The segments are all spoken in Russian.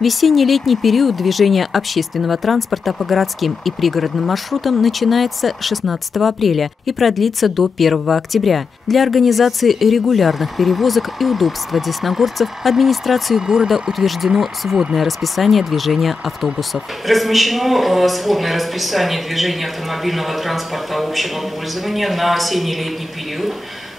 Весенне-летний период движения общественного транспорта по городским и пригородным маршрутам начинается 16 апреля и продлится до 1 октября. Для организации регулярных перевозок и удобства десногорцев администрацией города утверждено сводное расписание движения автобусов. Размещено э, сводное расписание движения автомобильного транспорта общего пользования на осенне-летний период –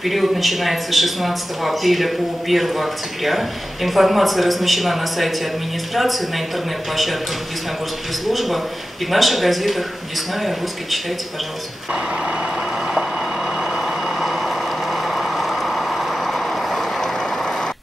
Период начинается с 16 апреля по 1 октября. Информация размещена на сайте администрации, на интернет-площадках Десногорск пресс-служба и в наших газетах Десна и Русский. Читайте, пожалуйста.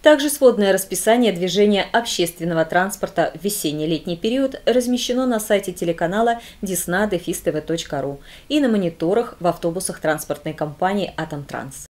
Также сводное расписание движения общественного транспорта в весенне-летний период размещено на сайте телеканала desna.defistv.ru и на мониторах в автобусах транспортной компании «Атомтранс».